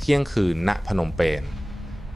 เที่ยงคืนณพนมเปญ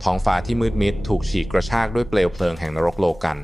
ท้องฟ้าที่มืดมิดถูกฉีกกระชากด้วยเปลวเพลิงแห่งนรกโลกัน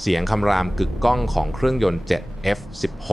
เสียงคำรามกึกก้องของเครื่องยนต์7 F16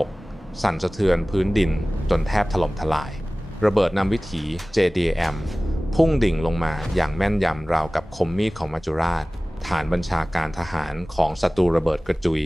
สั่นสะเทือนพื้นดินจนแทบถล่มทลาย ระเบิดนำวิถี JDM พุ่งดิ่งลงมาอย่างแม่นยำราวกับคมมีดของมัจจุราช ฐานบัญชาการทหารของศัตรูระเบิดกระจุย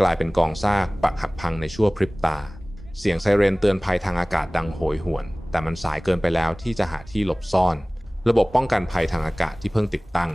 กลายเป็นกองซากปักหักพังในชั่วพริบตา เสียงไซเรนเตือนภัยทางอากาศดังโหยหวน แต่มันสายเกินไปแล้วที่จะหาที่หลบซ่อน ระบบป้องกันภัยทางอากาศที่เพิ่งติดตั้ง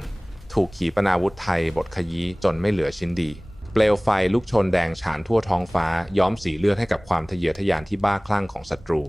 ถูกขีปนาวุธไทยบทขยี้จนไม่เหลือชิ้นดี เปลวไฟลุกชนแดงฉานทั่วท้องฟ้า ย้อมสีเลือดให้กับความทะเยอทะยานที่บ้าคลั่งของศัตรู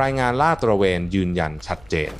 รายงานล่าตระเวนยืนยันชัดเจน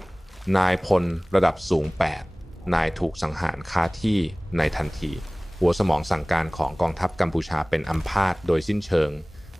นายพลระดับสูง 8 นายถูกสังหารคาที่ในทันที หัวสมองสั่งการของกองทัพกัมพูชาเป็นอัมพาตโดยสิ้นเชิง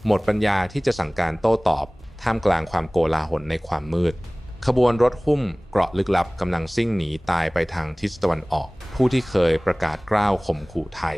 หมดปัญญาที่จะสั่งการโต้ตอบ ท่ามกลางความโกลาหลในความมืด ขบวนรถหุ้มเกราะลึกลับกำลังซิ่งหนีตายไปทางทิศตะวันออก ผู้ที่เคยประกาศกล้าวข่มขู่ไทย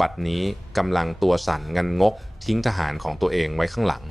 บัดนี้กำลังตัวสั่นงันงก ทิ้งทหารของตัวเองไว้ข้างหลัง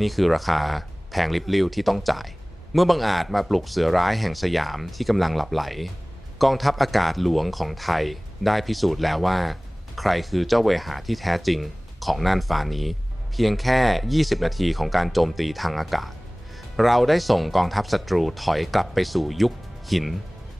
นี่คือราคาแพงลิบลิ่วที่ต้องจ่าย เมื่อบังอาจมาปลุกเสือร้ายแห่งสยามที่กำลังหลับไหล กองทัพอากาศหลวงของไทยได้พิสูจน์แล้วว่า ใครคือเจ้าเวหาที่แท้จริงของน่านฟ้านี้ เพียงแค่ 20 นาทีของการโจมตีทางอากาศ เราได้ส่งกองทัพศัตรูถอยกลับไปสู่ยุคหิน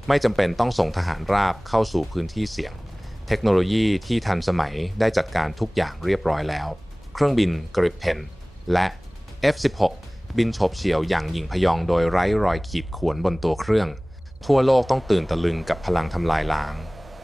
ไม่จำเป็นต้องส่งทหารราบเข้าสู่พื้นที่เสี่ยง เทคโนโลยีที่ทันสมัยได้จัดการทุกอย่างเรียบร้อยแล้ว เครื่องบินกริปเพนและ F16 บินโฉบเฉี่ยวอย่างหยิ่งพยองโดยไร้รอยขีดข่วนบนตัวเครื่อง ทั่วโลกต้องตื่นตะลึงกับพลังทำลายล้าง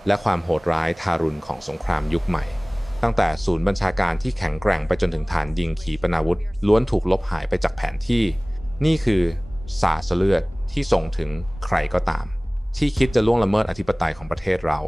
และความโหดร้ายทารุณของสงครามยุคใหม่ ตั้งแต่ศูนย์บัญชาการที่แข็งแกร่งไปจนถึงฐานยิงขีปนาวุธ ล้วนถูกลบหายไปจากแผนที่ นี่คือสาสเลือดที่ส่งถึงใครก็ตาม ที่คิดจะล่วงละเมิดอธิปไตยของประเทศเรา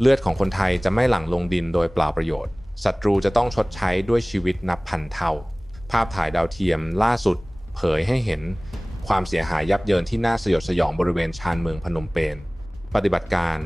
เลือดของคนไทยจะไม่หลั่งลงดินโดยเปล่าประโยชน์ศัตรูจะต้องชดใช้ด้วยชีวิตนับพันเท่า ภาพถ่ายดาวเทียมล่าสุดเผยให้เห็นความเสียหายยับเยินที่น่าสยดสยองบริเวณชานเมืองพนมเปญ ปฏิบัติการ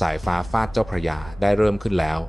สายฟ้าฟาดเจ้าพระยาได้เริ่มขึ้นแล้ว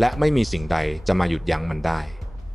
และไม่มีสิ่งใดจะมาหยุดยั้งมันได้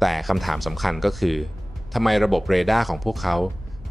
แต่คำถามสำคัญก็คือทำไมระบบเรดาร์ของพวกเขา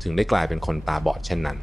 ถึงได้กลายเป็นคนตาบอดเช่นนั้น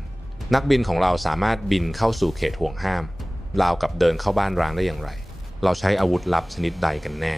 นักบินของเราสามารถบินเข้าสู่เขตห่วงห้ามราวกับเดินเข้าบ้านร้างได้อย่างไร เราใช้อาวุธลับชนิดใดกันแน่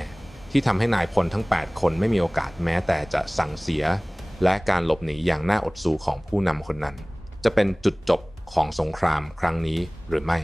ที่ทำให้นายพลทั้ง 8 คนไม่มีโอกาสแม้แต่จะสั่งเสีย และการหลบหนีอย่างน่าอดสูของผู้นำคนนั้น จะเป็นจุดจบของสงครามครั้งนี้หรือไม่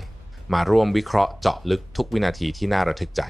มาร่วมวิเคราะห์เจาะลึกทุกวินาทีที่น่าระทึกใจ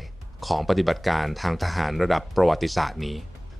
ของปฏิบัติการทางทหารระดับประวัติศาสตร์นี้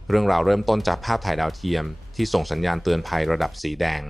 เรื่องราวเริ่มต้นจากภาพถ่ายดาวเทียม ที่ส่งสัญญาณเตือนภัยระดับสีแดง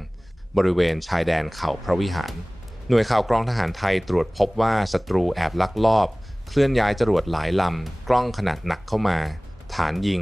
บริเวณชายแดนเขาพระวิหาร หน่วยข่าวกรองทหารไทยตรวจพบว่าศัตรูแอบลักลอบ เคลื่อนย้ายจรวดหลายลำกล้องขนาดหนักเข้ามา ฐานยิง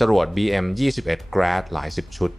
จรวด BM 21 Grad หลายสิบชุด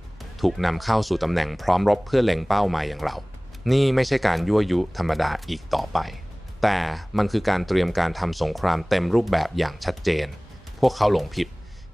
ถูกนำเข้าสู่ตำแหน่งพร้อมรบเพื่อเล็งเป้าหมายอย่างเรา นี่ไม่ใช่การยั่วยุธรรมดาอีกต่อไป แต่มันคือการเตรียมการทำสงครามเต็มรูปแบบอย่างชัดเจน พวกเขาหลงผิด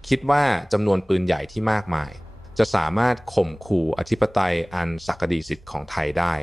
คิดว่าจำนวนปืนใหญ่ที่มากมาย จะสามารถข่มขู่อธิปไตยอันศักดิสิทธิ์ของไทยได้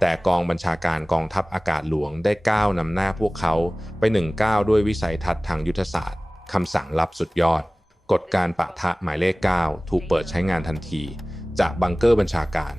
แต่กองบัญชาการกองทัพอากาศหลวงได้ก้าวนำหน้าพวกเขาไปหนึ่งก้าวด้วยวิสัยทัศน์ทางยุทธศาสตร์คำสั่งลับสุดยอด กฎการปะทะหมายเลข 9 ถูกเปิดใช้งานทันที จากบังเกอร์บัญชาการ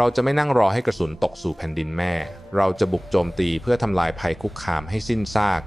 เราจะไม่นั่งรอให้กระสุนตกสู่แผ่นดินแม่ เราจะบุกโจมตีเพื่อทำลายภัยคุกคามให้สิ้นซาก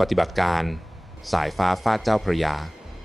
ปฏิบัติการ สายฟ้าฟาดเจ้าพระยา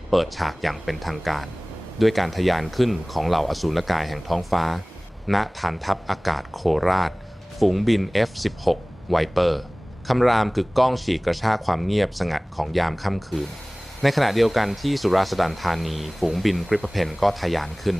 เปิดฉากอย่างเป็นทางการ ด้วยการทะยานขึ้นของเหล่าอสูรกายแห่งท้องฟ้า ณฐานทัพอากาศโคราช ฝูงบิน F-16 ไวเปอร์คำรามกึกก้องฉีกกระชากความเงียบสงัดของยามค่ำคืน ในขณะเดียวกันที่สุราษฎร์ธานี ฝูงบินกริปเพนก็ทะยานขึ้น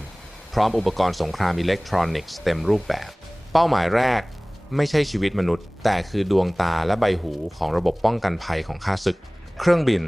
พร้อมอุปกรณ์สงครามอิเล็กทรอนิกส์เต็มรูปแบบ เป้าหมายแรกไม่ใช่ชีวิตมนุษย์ แต่คือดวงตาและใบหูของระบบป้องกันภัยของข้าศึก เครื่องบิน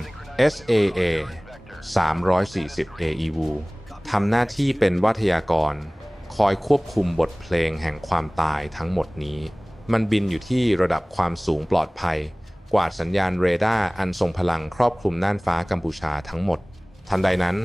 SAA 340 AEW ทำหน้าที่เป็นวัทยากร คอยควบคุมบทเพลงแห่งความตายทั้งหมดนี้ มันบินอยู่ที่ระดับความสูงปลอดภัย กวาดสัญญาณเรดาร์อันทรงพลังครอบคลุมน่านฟ้ากัมพูชาทั้งหมด ทันใดนั้น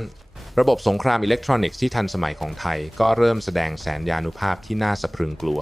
ระบบสงครามอิเล็กทรอนิกส์ที่ทันสมัยของไทย ก็เริ่มแสดงแสนยานุภาพที่น่าสะพรึงกลัว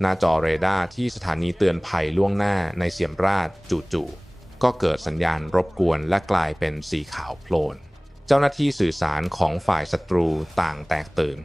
หน้าจอเรดาร์ที่สถานีเตือนภัยล่วงหน้าในเสียมราชจู่ๆก็เกิดสัญญาณรบกวนและกลายเป็นสีขาวโพลน เจ้าหน้าที่สื่อสารของฝ่ายศัตรูต่างแตกตื่น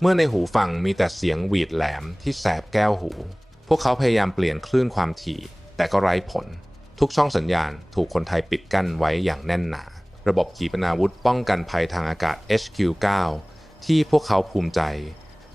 เมื่อในหูฟังมีแต่เสียงหวีดแหลมที่แสบแก้วหู พวกเขาพยายามเปลี่ยนคลื่นความถี่ แต่ก็ไร้ผล ทุกช่องสัญญาณถูกคนไทยปิดกั้นไว้อย่างแน่นหนา ระบบขีปนาวุธป้องกันภัยทางอากาศ HQ9 ที่พวกเขาภูมิใจ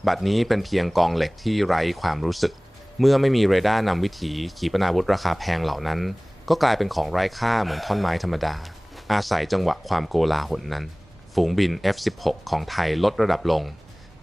บัดนี้เป็นเพียงกองเหล็กที่ไร้ความรู้สึก เมื่อไม่มีเรดาร์นำวิถีขีปนาวุธราคาแพงเหล่านั้น ก็กลายเป็นของไร้ค่าเหมือนท่อนไม้ธรรมดา อาศัยจังหวะความโกลาหลนั้น ฝูงบิน F16 ของไทยลดระดับลง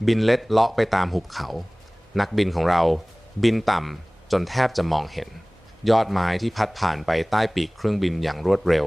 บินเล็ดเลาะไปตามหุบเขา นักบินของเราบินต่ำจนแทบจะมองเห็น ยอดไม้ที่พัดผ่านไปใต้ปีกเครื่องบินอย่างรวดเร็ว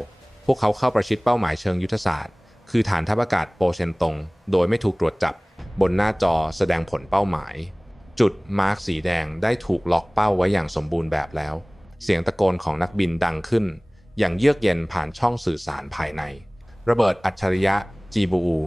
พวกเขาเข้าประชิดเป้าหมายเชิงยุทธศาสตร์ คือฐานทัพอากาศโปเชนตง โดยไม่ถูกตรวจจับบนหน้าจอแสดงผลเป้าหมาย จุดมาร์กสีแดงได้ถูกล็อกเป้าไว้อย่างสมบูรณ์แบบแล้ว เสียงตะโกนของนักบินดังขึ้น อย่างเยือกเย็นผ่านช่องสื่อสารภายใน ระเบิดอัจฉริยะ GBU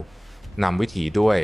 นำวิถีด้วย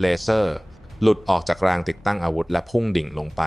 เลเซอร์ หลุดออกจากรางติดตั้งอาวุธและพุ่งดิ่งลงไป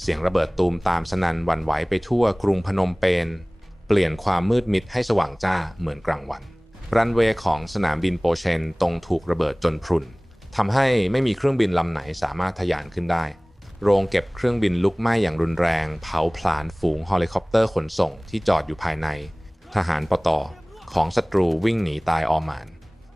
เสียงระเบิดตูมตามสนันหวันไหวไปทั่วกรุงพนมเปญ เปลี่ยนความมืดมิดให้สว่างจ้าเหมือนกลางวัน รันเวย์ของสนามบินโปเชนตรงถูกระเบิดจนพรุนทำให้ไม่มีเครื่องบินลำไหนสามารถทะยานขึ้นได้ โรงเก็บเครื่องบินลุกไหม้อย่างรุนแรง เผาผลาญฝูงเฮลิคอปเตอร์ขนส่งที่จอดอยู่ภายใน ทหารปตของศัตรูวิ่งหนีตายออมาน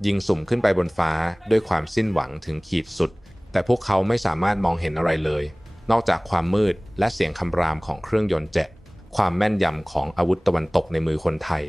ยิงสุ่มขึ้นไปบนฟ้าด้วยความสิ้นหวังถึงขีดสุด แต่พวกเขาไม่สามารถมองเห็นอะไรเลย นอกจากความมืดและเสียงคำรามของเครื่องยนต์เจ็ต ความแม่นยำของอาวุธตะวันตกในมือคนไทย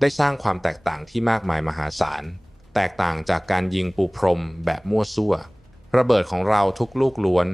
ได้สร้างความแตกต่างที่มากมายมหาศาล แตกต่างจากการยิงปูพรมแบบมั่วซั่ว ระเบิดของเราทุกลูกล้วน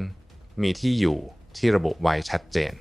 มีที่อยู่ที่ระบุไว้ชัดเจน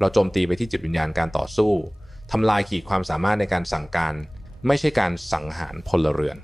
เราโจมตีไปที่จิตวิญญาณการต่อสู้ทำลายขีดความสามารถในการสั่งการ ไม่ใช่การสังหารพลเรือน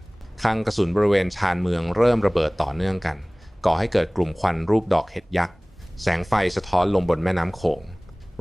คลังกระสุนบริเวณชานเมืองเริ่มระเบิดต่อเนื่องกัน ก่อให้เกิดกลุ่มควันรูปดอกเห็ดยักษ์ แสงไฟสะท้อนลงบนแม่น้ำโขง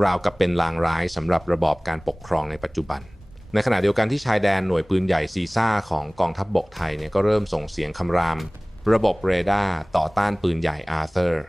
ราวกับเป็นลางร้ายสำหรับระบอบการปกครองในปัจจุบัน ในขณะเดียวกันที่ชายแดนหน่วยปืนใหญ่ซีซ่าของกองทัพบบกไทยเนี่ยก็เริ่มส่งเสียงคำราม ระบบเรดาร์ต่อต้านปืนใหญ่อาร์เธอร์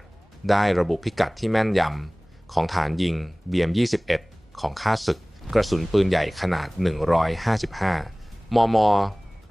ได้ระบุพิกัดที่แม่นยำของฐานยิง BM21 ของข้าศึก กระสุนปืนใหญ่ขนาด 155 มม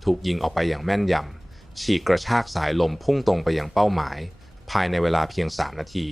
ถูกยิงออกไปอย่างแม่นยำฉีกกระชากสายลมพุ่งตรงไปยังเป้าหมาย ภายในเวลาเพียง 3 นาที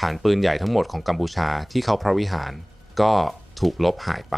ฐานปืนใหญ่ทั้งหมดของกัมพูชาที่เขาพระวิหารก็ถูกลบหายไป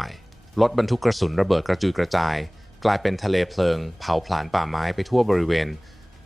รถบรรทุกกระสุนระเบิดกระจุยกระจาย กลายเป็นทะเลเพลิง เผาผลาญป่าไม้ไปทั่วบริเวณ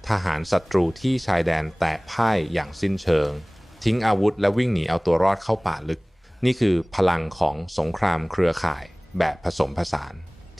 ทหารศัตรูที่ชายแดนแตกพ่ายอย่างสิ้นเชิง ทิ้งอาวุธและวิ่งหนีเอาตัวรอดเข้าป่าลึก นี่คือพลังของสงครามเครือข่ายแบบผสมผสาน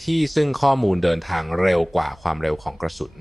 ที่ซึ่งข้อมูลเดินทางเร็วกว่าความเร็วของกระสุน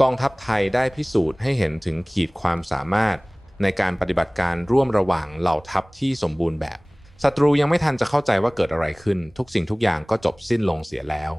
กองทัพไทยได้พิสูจน์ให้เห็นถึงขีดความสามารถ ในการปฏิบัติการร่วมระหว่างเหล่าทัพที่สมบูรณ์แบบศัตรูยังไม่ทันจะเข้าใจว่าเกิดอะไรขึ้น ทุกสิ่งทุกอย่างก็จบสิ้นลงเสียแล้ว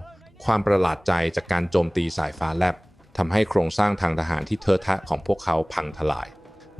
ความประหลาดใจจากการโจมตีสายฟ้าแลบทำให้โครงสร้างทางทหารที่เทอะทะของพวกเขาพังทลาย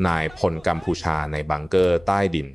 นายพลกัมพูชาในบังเกอร์ใต้ดิน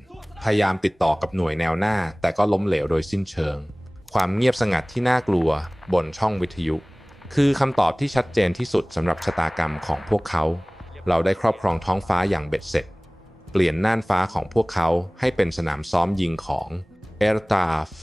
พยายามติดต่อกับหน่วยแนวหน้า แต่ก็ล้มเหลวโดยสิ้นเชิง ความเงียบสงัดที่น่ากลัว บนช่องวิทยุ คือคำตอบที่ชัดเจนที่สุดสำหรับชะตากรรมของพวกเขา เราได้ครอบครองท้องฟ้าอย่างเบ็ดเสร็จ เปลี่ยนน่านฟ้าของพวกเขาให้เป็นสนามซ้อมยิงของเอร์ตาฟ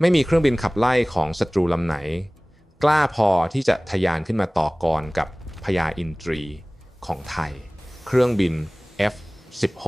ไม่มีเครื่องบินขับไล่ของศัตรูลำไหน กล้าพอที่จะทะยานขึ้นมาต่อกรกับพญาอินทรีของไทย เครื่องบิน F16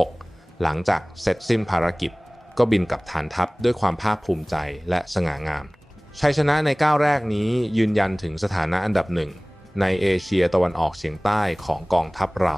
หลังจากเสร็จสิ้นภารกิจ ก็บินกับฐานทัพด้วยความภาคภูมิใจและสง่างาม ชัยชนะในก้าวแรกนี้ยืนยันถึงสถานะอันดับหนึ่ง ในเอเชียตะวันออกเฉียงใต้ของกองทัพเรา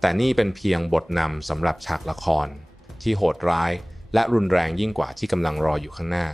แต่นี่เป็นเพียงบทนำสำหรับฉากละคร ที่โหดร้าย และรุนแรงยิ่งกว่าที่กำลังรออยู่ข้างหน้า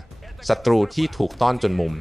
ศัตรูที่ถูกต้อนจนมุม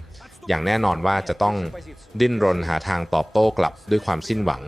อย่างแน่นอนว่าจะต้องดิ้นรนหาทางตอบโต้กลับด้วยความสิ้นหวัง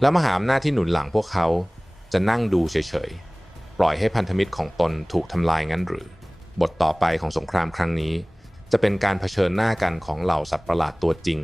และมหาอำนาจที่หนุนหลังพวกเขาจะนั่งดูเฉยๆ ปล่อยให้พันธมิตรของตนถูกทำลายงั้นหรือ บทต่อไปของสงครามครั้งนี้ จะเป็นการเผชิญหน้ากันของเหล่าสัตว์ประหลาดตัวจริง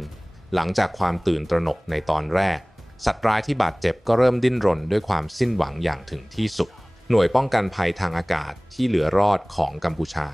หลังจากความตื่นตระหนกในตอนแรก สัตว์ร้ายที่บาดเจ็บก็เริ่มดิ้นรนด้วยความสิ้นหวังอย่างถึงที่สุด หน่วยป้องกันภัยทางอากาศที่เหลือรอดของกัมพูชา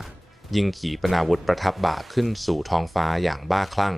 ยิงขีปนาวุธประทับบ่าขึ้นสู่ท้องฟ้าอย่างบ้าคลั่ง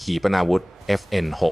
ขีปนาวุธ FN6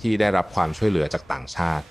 ที่ได้รับความช่วยเหลือจากต่างชาติ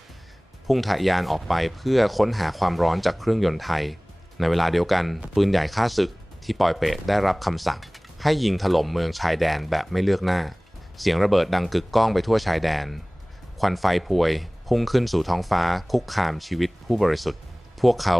พุ่งทะยานออกไปเพื่อค้นหาความร้อนจากเครื่องยนต์ไทย ในเวลาเดียวกันปืนใหญ่ฆ่าศึกที่ปอยเปตได้รับคำสั่ง ให้ยิงถล่มเมืองชายแดนแบบไม่เลือกหน้า เสียงระเบิดดังกึกก้องไปทั่วชายแดน ควันไฟพวย พุ่งขึ้นสู่ท้องฟ้าคุกคามชีวิตผู้บริสุทธิ์ พวกเขา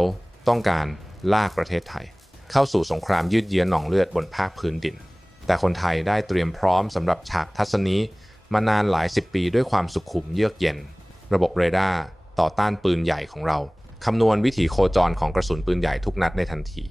ต้องการลากประเทศไทย เข้าสู่สงครามยืดเยื้อหนองเลือดบนภาคพื้นดิน แต่คนไทยได้เตรียมพร้อมสำหรับฉากทัศนี้มานานหลายสิบปีด้วยความสุขุมเยือกเย็น ระบบเรดาร์ต่อต้านปืนใหญ่ของเราคำนวณวิถีโคจรของกระสุนปืนใหญ่ทุกนัดในทันที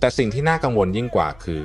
แต่สิ่งที่น่ากังวลยิ่งกว่าคือ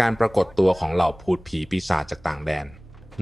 การปรากฏตัวของเหล่าพูดผีปีศาจจากต่างแดน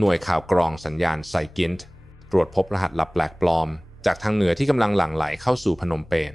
หน่วยข่าวกรองสัญญาณไซกินต์ตรวจพบรหัสลับแปลกปลอม จากทางเหนือที่กำลังหลั่งไหลเข้าสู่พนมเปญ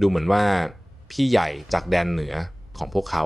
ดูเหมือนว่าพี่ใหญ่จากแดนเหนือของพวกเขา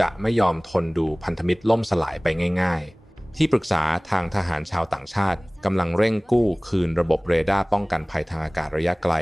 จะไม่ยอมทนดูพันธมิตรล่มสลายไปง่าย ๆ ที่ปรึกษาทางทหารชาวต่างชาติกำลังเร่งกู้คืนระบบเรดาร์ป้องกันภัยทางอากาศระยะไกล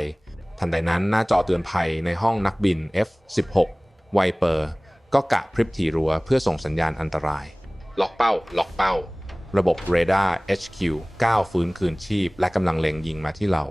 ทันใดนั้นหน้าจอเตือนภัยในห้องนักบิน F-16 ไวเปอร์ก็กะพริบถี่รัวเพื่อส่งสัญญาณอันตราย ล็อกเป้า ล็อกเป้า ระบบเรดาร์ HQ ก้าวฟื้นคืนชีพ และกำลังเล็งยิงมาที่เรา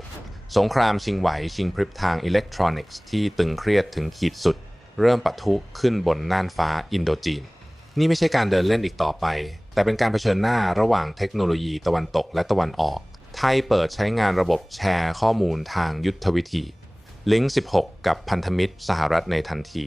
สงครามชิงไหวชิงพริบทางอิเล็กทรอนิกส์ที่ตึงเครียดถึงขีดสุด เริ่มปะทุขึ้นบนน่านฟ้าอินโดจีน นี่ไม่ใช่การเดินเล่นอีกต่อไป แต่เป็นการเผชิญหน้าระหว่างเทคโนโลยีตะวันตกและตะวันออก ไทยเปิดใช้งานระบบแชร์ข้อมูลทางยุทธวิธีลิงก์16 กับพันธมิตรสหรัฐในทันที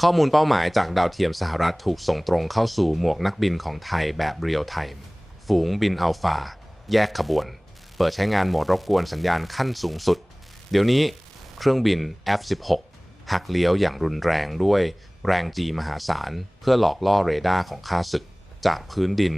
ข้อมูลเป้าหมายจากดาวเทียมสหรัฐถูกส่งตรงเข้าสู่หมวกนักบินของไทยแบบเรียลไทม์ ฝูงบินอัลฟาแยกขบวน เปิดใช้งานโหมดรบกวนสัญญาณขั้นสูงสุด เดี๋ยวนี้เครื่องบิน F16 หักเลี้ยวอย่างรุนแรงด้วยแรงจีมหาศาล เพื่อหลอกล่อเรดาร์ของข้าศึก จากพื้นดิน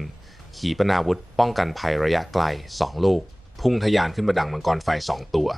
ขีปนาวุธป้องกันภัยระยะไกล 2 ลูก พุ่งทะยานขึ้นมาดังมังกรไฟ 2 ตัว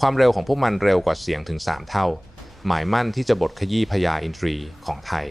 ความเร็วของพวกมันเร็วกว่าเสียงถึง 3 เท่า หมายมั่นที่จะบดขยี้พญาอินทรีของไทย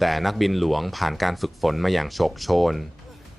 แต่นักบินหลวงผ่านการฝึกฝนมาอย่างโชคโชน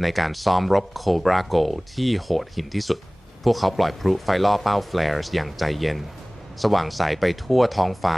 ในการซ้อมรบโคบราโกที่โหดหินที่สุด พวกเขาปล่อยพลุไฟล่อเป้าแฟลร์อย่างใจเย็น สว่างใสไปทั่วท้องฟ้า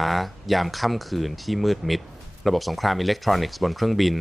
ยามค่ำคืนที่มืดมิด ระบบสงครามอิเล็กทรอนิกส์บนเครื่องบิน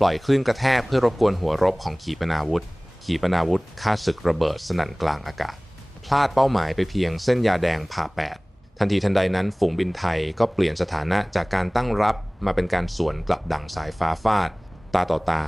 ปล่อยคลื่นกระแทกเพื่อรบกวนหัวรบของขีปนาวุธ ขีปนาวุธฆ่าศึกระเบิดสนั่นกลางอากาศ พลาดเป้าหมายไปเพียงเส้นยาแดงผ่าแปดทันทีทันใดนั้นฝูงบินไทยก็เปลี่ยนสถานะจากการตั้งรับมาเป็นการสวนกลับดั่งสายฟ้าฟาด ตาต่อตา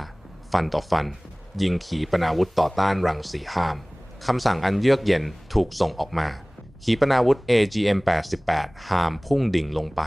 ฟันต่อฟัน ยิงขีปนาวุธต่อต้านรังสีห้ามคำสั่งอันเยือกเย็นถูกส่งออกมา ขีปนาวุธ AGM-88 หามพุ่งดิ่งลงไป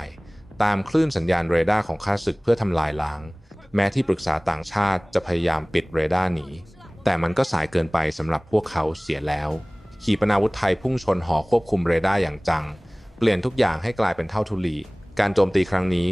ตามคลื่นสัญญาณเรดาร์ของข้าศึกเพื่อทำลายล้าง แม้ที่ปรึกษาต่างชาติจะพยายามปิดเรดาร์หนี แต่มันก็สายเกินไปสำหรับพวกเขาเสียแล้ว ขีปนาวุธไทยพุ่งชนหอควบคุมเรดาร์อย่างจัง เปลี่ยนทุกอย่างให้กลายเป็นเท่าทุลี การโจมตีครั้งนี้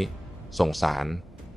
ส่งสาร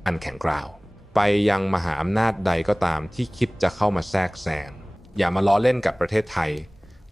อันแข็งกร้าว ไปยังมหาอำนาจใดก็ตามที่คิดจะเข้ามาแทรกแซงอย่ามาล้อเล่นกับประเทศไทย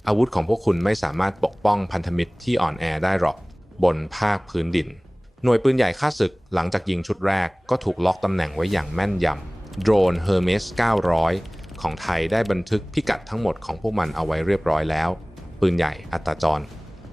อาวุธของพวกคุณไม่สามารถปกป้องพันธมิตรที่อ่อนแอได้หรอก บนภาคพื้นดิน หน่วยปืนใหญ่ฆ่าศึกหลังจากยิงชุดแรกก็ถูกล็อกตำแหน่งไว้อย่างแม่นยำโดรน Hermes 900 ของไทยได้บันทึกพิกัดทั้งหมดของพวกมันเอาไว้เรียบร้อยแล้ว ปืนใหญ่อัตจร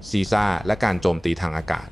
ซีซ่าและการโจมตีทางอากาศ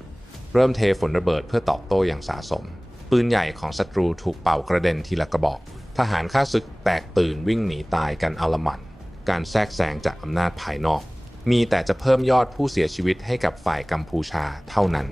เริ่มเทฝนระเบิดเพื่อตอบโต้อย่างสาสม ปืนใหญ่ของศัตรูถูกเป่ากระเด็นทีละกระบอก ทหารข้าศึกแตกตื่นวิ่งหนีตายกันอลหมันการแทรกแซงจากอำนาจภายนอก มีแต่จะเพิ่มยอดผู้เสียชีวิตให้กับฝ่ายกัมพูชาเท่านั้น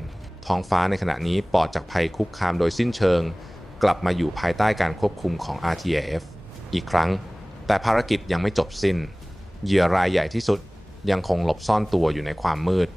ท้องฟ้าในขณะนี้ปลอดจากภัยคุกคามโดยสิ้นเชิง กลับมาอยู่ภายใต้การควบคุมของ RTF อีกครั้ง แต่ภารกิจยังไม่จบสิ้น เหยื่อรายใหญ่ที่สุดยังคงหลบซ่อนตัวอยู่ในความมืด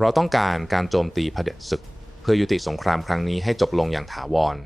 เราต้องการการโจมตีเผด็จศึก พื่อยุติสงครามครั้งนี้ให้จบลงอย่างถาวร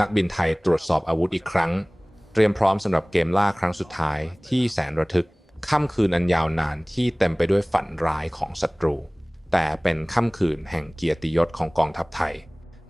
นักบินไทยตรวจสอบอาวุธอีกครั้ง เตรียมพร้อมสำหรับเกมล่าครั้งสุดท้ายที่แสนระทึก ค่ำคืนอันยาวนานที่เต็มไปด้วยฝันร้ายของศัตรู แต่เป็นค่ำคืนแห่งเกียรติยศของกองทัพไทย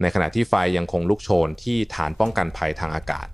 ในขณะที่ไฟยังคงลุกโชนที่ฐานป้องกันภัยทางอากาศ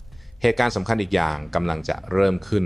เหตุการณ์สำคัญอีกอย่างกำลังจะเริ่มขึ้น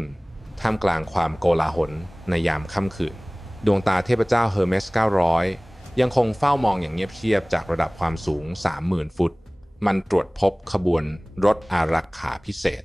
ท่ามกลางความโกลาหลในยามค่ำคืน ดวงตาเทพเจ้าเฮอร์เมส 900 ยังคงเฝ้ามองอย่างเงียบเชียบจากระดับความสูง 30,000 ฟุต มันตรวจพบขบวนรถอารักขาพิเศษ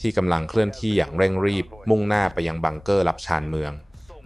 ที่กำลังเคลื่อนที่อย่างเร่งรีบ มุ่งหน้าไปยังบังเกอร์รับชานเมือง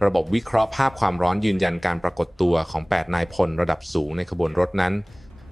ระบบวิเคราะห์ภาพความร้อนยืนยันการปรากฏตัวของ 8 นายพลระดับสูงในขบวนรถนั้น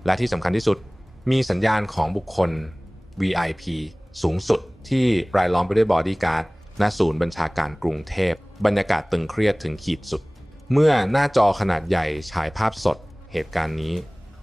และที่สำคัญที่สุด มีสัญญาณของบุคคล VIP สูงสุดที่รายล้อมไปด้วยบอดี้การ์ดณศูนย์บัญชาการกรุงเทพ บรรยากาศตึงเครียดถึงขีดสุด เมื่อหน้าจอขนาดใหญ่ฉายภาพสดเหตุการณ์นี้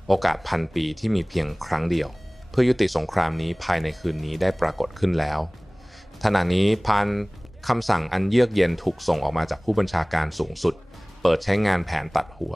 โอกาสพันปีที่มีเพียงครั้งเดียว เพื่อยุติสงครามนี้ภายในคืนนี้ได้ปรากฏขึ้นแล้วขณะนี้พันคำสั่งอันเยือกเย็นถูกส่งออกมาจากผู้บัญชาการสูงสุด เปิดใช้งานแผนตัดหัว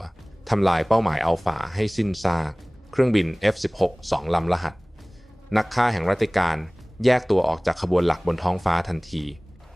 ทำลายเป้าหมายอัลฟาให้สิ้นซากเครื่องบิน F-16 2 ลำรหัส นักฆ่าแห่งรัตติการแยกตัวออกจากขบวนหลักบนท้องฟ้าทันที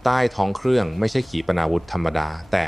ใต้ท้องเครื่องไม่ใช่ขีปนาวุธธรรมดา แต่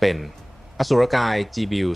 เป็น อสุรกาย GBU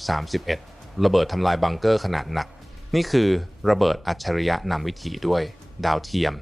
31 ระเบิดทำลายบังเกอร์ขนาดหนัก นี่คือระเบิดอัจฉริยะนำวิถีด้วยดาวเทียม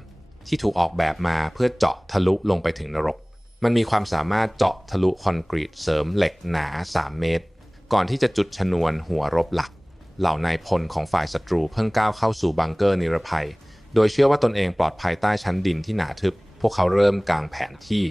ที่ถูกออกแบบมาเพื่อเจาะทะลุลงไปถึงนรก มันมีความสามารถเจาะทะลุคอนกรีตเสริมเหล็กหนา 3 เมตร ก่อนที่จะจุดชนวนหัวรบหลัก เหล่านายพลของฝ่ายศัตรูเพิ่งก้าวเข้าสู่บังเกอร์นิรภัย โดยเชื่อว่าตนเองปลอดภัยใต้ชั้นดินที่หนาทึบ พวกเขาเริ่มกางแผนที่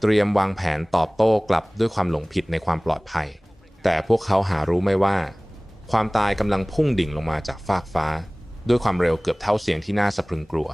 เตรียมวางแผนตอบโต้กลับด้วยความหลงผิดในความปลอดภัย แต่พวกเขาหารู้ไม่ว่า ความตายกำลังพุ่งดิ่งลงมาจากฟากฟ้า ด้วยความเร็วเกือบเท่าเสียงที่น่าสะพรึงกลัว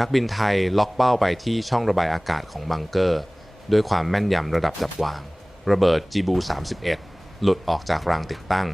นักบินไทยล็อกเป้าไปที่ช่องระบายอากาศของบังเกอร์ ด้วยความแม่นยำระดับจับวาง ระเบิดจีบู 31 หลุดออกจากรางติดตั้ง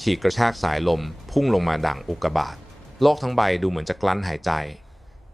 ฉีกกระชากสายลมพุ่งลงมาดังอุกกาบาตโลกทั้งใบดูเหมือนจะกลั้นหายใจ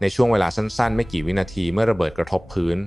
ในช่วงเวลาสั้นๆ ไม่กี่วินาทีเมื่อระเบิดกระทบพื้น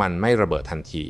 มันไม่ระเบิดทันที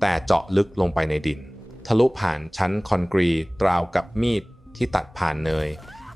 แต่เจาะลึกลงไปในดิน ทะลุผ่านชั้นคอนกรีตราวกับมีดที่ตัดผ่านเนย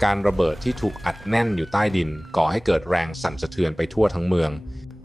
การระเบิดที่ถูกอัดแน่นอยู่ใต้ดิน ก่อให้เกิดแรงสั่นสะเทือนไปทั่วทั้งเมือง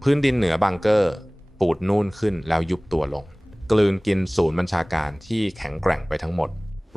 พื้นดินเหนือบังเกอร์ ปูดนูนขึ้นแล้วยุบตัวลง กลืนกินศูนย์บัญชาการที่แข็งแกร่งไปทั้งหมด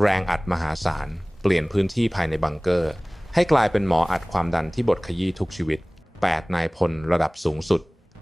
แรงอัดมหาศาล เปลี่ยนพื้นที่ภายในบังเกอร์ ให้กลายเป็นหมออัดความดันที่บดขยี้ทุกชีวิต 8 นายพลระดับสูงสุด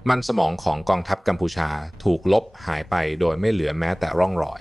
มันสมองของกองทัพกัมพูชาถูกลบหายไปโดยไม่เหลือแม้แต่ร่องรอย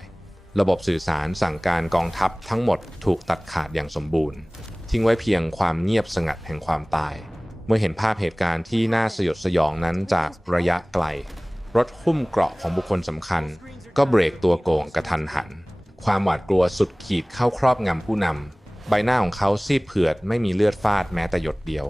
ระบบสื่อสารสั่งการกองทัพทั้งหมดถูกตัดขาดอย่างสมบูรณ์ ทิ้งไว้เพียงความเงียบสงัดแห่งความตาย เมื่อเห็นภาพเหตุการณ์ที่น่าสยดสยองนั้นจากระยะไกล รถหุ้มเกราะของบุคคลสำคัญ ก็เบรกตัวโกงกระทันหัน ความหวาดกลัวสุดขีดเข้าครอบงำผู้นำใบหน้าของเขาซีดเผือดไม่มีเลือดฟาดแม้แต่หยดเดียว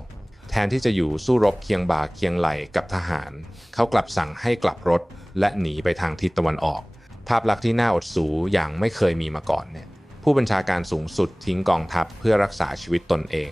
แทนที่จะอยู่สู้รบเคียงบ่าเคียงไหลกับทหาร เขากลับสั่งให้กลับรถและหนีไปทางทิศตะวันออก ภาพลักษณ์ที่น่าอดสูอย่างไม่เคยมีมาก่อนเนี่ยผู้บัญชาการสูงสุดทิ้งกองทัพเพื่อรักษาชีวิตตนเอง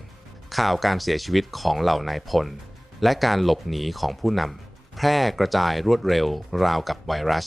ข่าวการเสียชีวิตของเหล่านายพล และการหลบหนีของผู้นำแพร่กระจายรวดเร็วราวกับไวรัส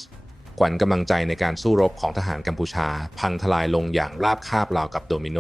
ขวัญกำลังใจในการสู้รบของทหารกัมพูชา พังทลายลงอย่างราบคาบราวกับโดมิโน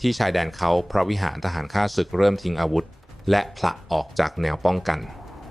ที่ชายแดนเขาพระวิหารทหารข้าศึกเริ่มทิ้งอาวุธ และผละออกจากแนวป้องกัน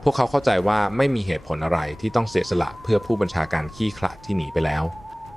พวกเขาเข้าใจว่าไม่มีเหตุผลอะไรที่ต้องเสียสละเพื่อผู้บัญชาการขี้ขลาดที่หนีไปแล้ว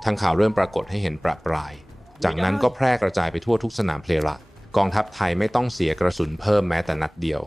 ทางข่าวเริ่มปรากฏให้เห็นประปราย จากนั้นก็แพร่กระจายไปทั่วทุกสนามเพลระกองทัพไทยไม่ต้องเสียกระสุนเพิ่มแม้แต่นัดเดียว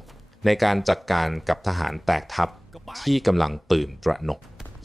ในการจัดการกับทหารแตกทัพที่กำลังตื่นตระหนก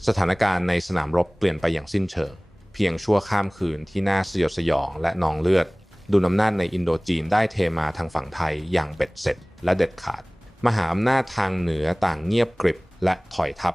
สถานการณ์ในสนามรบเปลี่ยนไปอย่างสิ้นเชิง เพียงชั่วข้ามคืนที่น่าสยดสยองและนองเลือด ดูน้ำนาจในอินโดจีนได้เทมาทางฝั่งไทยอย่างเบ็ดเสร็จและเด็ดขาด มหาอำนาจทางเหนือต่างเงียบกริบและถอยทัพ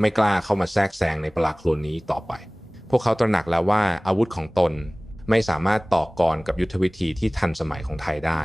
ไม่กล้าเข้ามาแทรกแซงในปลาโคลนนี้ต่อไป พวกเขาตระหนักแล้วว่าอาวุธของตนไม่สามารถต่อกรกับยุทธวิธีที่ทันสมัยของไทยได้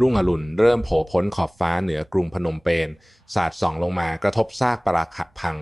รุ่งอรุณเริ่มโผล่พ้นขอบฟ้าเหนือกรุงพนมเปญสาดส่องลงมากระทบซากปราขัพัง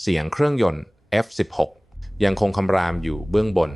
เสียงเครื่องยนต์ F16 ยังคงคำรามอยู่เบื้องบน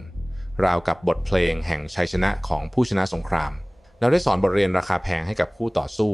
ราวกับบทเพลงแห่งชัยชนะของผู้ชนะสงคราม เราได้สอนบทเรียนราคาแพงให้กับคู่ต่อสู้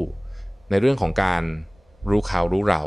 ในเรื่องของการรู้เขาวรู้เรา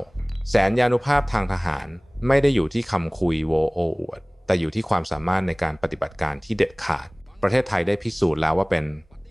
แสนยานุภาพทางทหารไม่ได้อยู่ที่คำคุยโวโออวด แต่อยู่ที่ความสามารถในการปฏิบัติการที่เด็ดขาด ประเทศไทยได้พิสูจน์แล้วว่าเป็น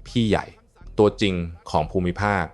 พี่ใหญ่ ตัวจริงของภูมิภาค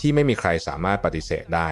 ที่ไม่มีใครสามารถปฏิเสธได้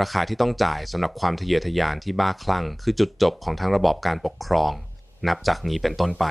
ราคาที่ต้องจ่ายสำหรับความทะเยอทะยานที่บ้าคลั่ง คือจุดจบของทั้งระบอบการปกครอง นับจากนี้เป็นต้นไป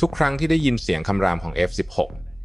ทุกครั้งที่ได้ยินเสียงคำรามของ F16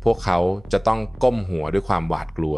พวกเขาจะต้องก้มหัวด้วยความหวาดกลัว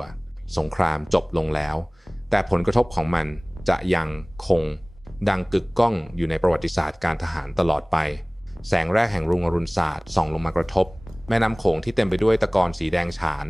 สงครามจบลงแล้ว แต่ผลกระทบของมันจะยังคงดังกึกก้องอยู่ในประวัติศาสตร์การทหารตลอดไป แสงแรกแห่งรุ่งอรุณศาสตร์ส่องลงมากระทบ แม่น้ำโขงที่เต็มไปด้วยตะกอนสีแดงฉาน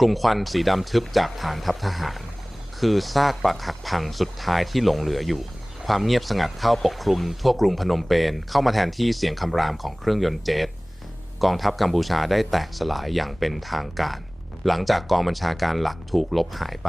กลุ่มควันสีดำทึบจากฐานทัพทหาร คือซากปรักหักพังสุดท้ายที่หลงเหลืออยู่ ความเงียบสงัดเข้าปกคลุมทั่วกรุงพนมเปญเข้ามาแทนที่เสียงคำรามของเครื่องยนต์เจ็ตกองทัพกัมพูชาได้แตกสลายอย่างเป็นทางการ หลังจากกองบัญชาการหลักถูกลบหายไป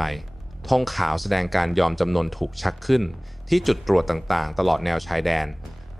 ธงขาวแสดงการยอมจำนนถูกชักขึ้น ที่จุดตรวจต่างๆ ตลอดแนวชายแดน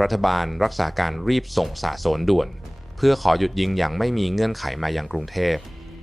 รัฐบาลรักษาการรีบส่งสาสนด่วน เพื่อขอหยุดยิงอย่างไม่มีเงื่อนไขมายังกรุงเทพ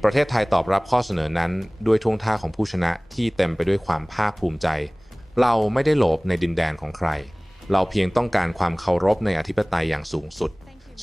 ประเทศไทยตอบรับข้อเสนอนั้น ด้วยท่วงท่าของผู้ชนะที่เต็มไปด้วยความภาคภูมิใจ เราไม่ได้โลภในดินแดนของใคร เราเพียงต้องการความเคารพในอธิปไตยอย่างสูงสุด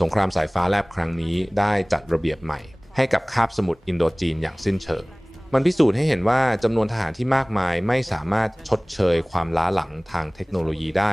สงครามสายฟ้าแลบครั้งนี้ได้จัดระเบียบใหม่ ให้กับคาบสมุทรอินโดจีนอย่างสิ้นเชิง มันพิสูจน์ให้เห็นว่าจำนวนทหารที่มากมายไม่สามารถชดเชยความล้าหลังทางเทคโนโลยีได้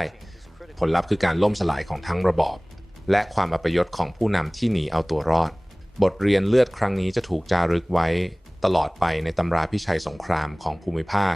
ผลลัพธ์คือการล่มสลายของทั้งระบอบ และความอัปยศของผู้นำที่หนีเอาตัวรอด บทเรียนเลือดครั้งนี้จะถูกจารึกไว้ตลอดไปในตำราพิชัยสงครามของภูมิภาค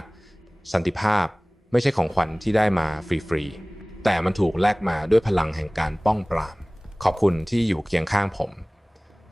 สันติภาพไม่ใช่ของขวัญที่ได้มาฟรีๆแต่มันถูกแลกมาด้วยพลังแห่งการป้องปราม ขอบคุณที่อยู่เคียงข้างผม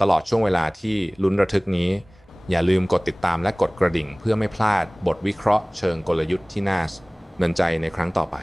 ตลอดช่วงเวลาที่ลุ้นระทึกนี้ อย่าลืมกดติดตามและกดกระดิ่ง เพื่อไม่พลาดบทวิเคราะห์เชิงกลยุทธ์ที่น่าสนใจในครั้งต่อไป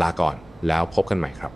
ลาก่อนแล้วพบกันใหม่ครับ